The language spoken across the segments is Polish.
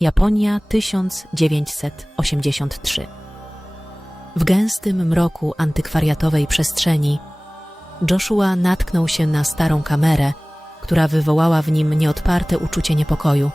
Japonia 1983. W gęstym mroku antykwariatowej przestrzeni Joshua natknął się na starą kamerę, która wywołała w nim nieodparte uczucie niepokoju.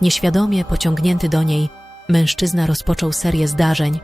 Nieświadomie pociągnięty do niej, mężczyzna rozpoczął serię zdarzeń,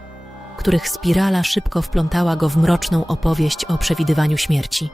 których spirala szybko wplątała go w mroczną opowieść o przewidywaniu śmierci.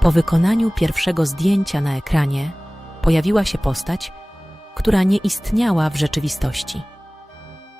Po wykonaniu pierwszego zdjęcia na ekranie pojawiła się postać, która nie istniała w rzeczywistości.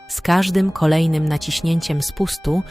Z każdym kolejnym naciśnięciem spustu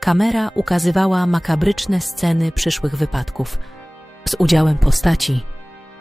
kamera ukazywała makabryczne sceny przyszłych wypadków z udziałem postaci,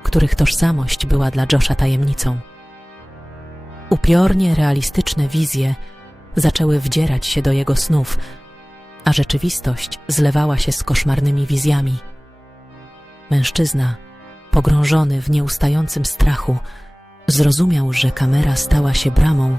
których tożsamość była dla Josha tajemnicą. Upiornie realistyczne wizje zaczęły wdzierać się do jego snów, a rzeczywistość zlewała się z koszmarnymi wizjami. Mężczyzna, pogrążony w nieustającym strachu, zrozumiał, że kamera stała się bramą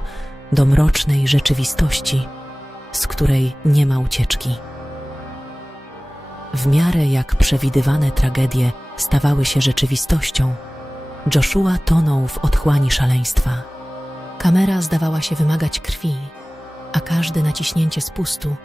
do mrocznej rzeczywistości, z której nie ma ucieczki. W miarę jak przewidywane tragedie stawały się rzeczywistością, Joshua tonął w otchłani szaleństwa. Kamera zdawała się wymagać krwi, a każde naciśnięcie spustu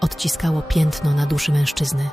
odciskało piętno na duszy mężczyzny.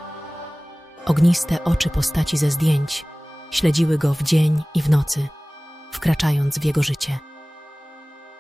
Ogniste oczy postaci ze zdjęć śledziły go w dzień i w nocy, wkraczając w jego życie.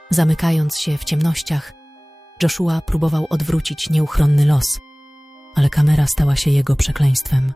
Zamykając się w ciemnościach, Joshua próbował odwrócić nieuchronny los, ale kamera stała się jego przekleństwem.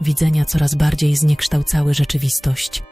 Widzenia coraz bardziej zniekształcały rzeczywistość,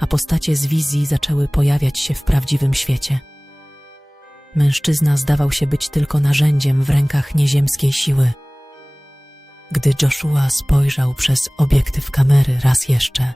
a postacie z wizji zaczęły pojawiać się w prawdziwym świecie. Mężczyzna zdawał się być tylko narzędziem w rękach nieziemskiej siły. Gdy Joshua spojrzał przez obiektyw kamery raz jeszcze,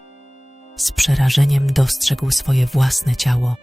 z przerażeniem dostrzegł swoje własne ciało,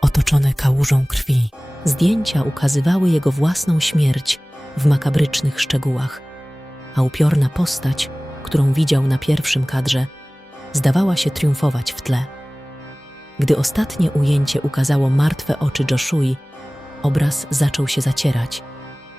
otoczone kałużą krwi. Zdjęcia ukazywały jego własną śmierć w makabrycznych szczegółach, a upiorna postać, którą widział na pierwszym kadrze, zdawała się triumfować w tle. Gdy ostatnie ujęcie ukazało martwe oczy Joshui, obraz zaczął się zacierać,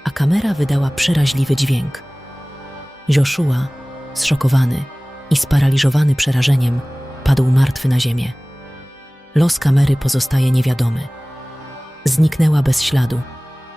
a kamera wydała przeraźliwy dźwięk. Joshua, zszokowany i sparaliżowany przerażeniem, padł martwy na ziemię. Los kamery pozostaje niewiadomy. Zniknęła bez śladu,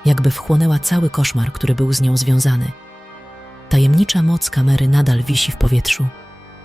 jakby wchłonęła cały koszmar, który był z nią związany. Tajemnicza moc kamery nadal wisi w powietrzu,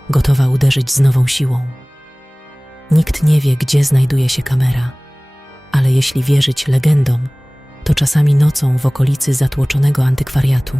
gotowa uderzyć z nową siłą. Nikt nie wie, gdzie znajduje się kamera, ale jeśli wierzyć legendom, to czasami nocą w okolicy zatłoczonego antykwariatu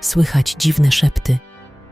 słychać dziwne szepty,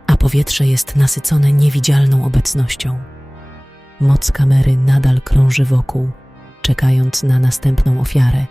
a powietrze jest nasycone niewidzialną obecnością. Moc kamery nadal krąży wokół, czekając na następną ofiarę,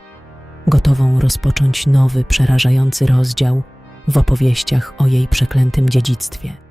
gotową rozpocząć nowy, przerażający rozdział w opowieściach o jej przeklętym dziedzictwie.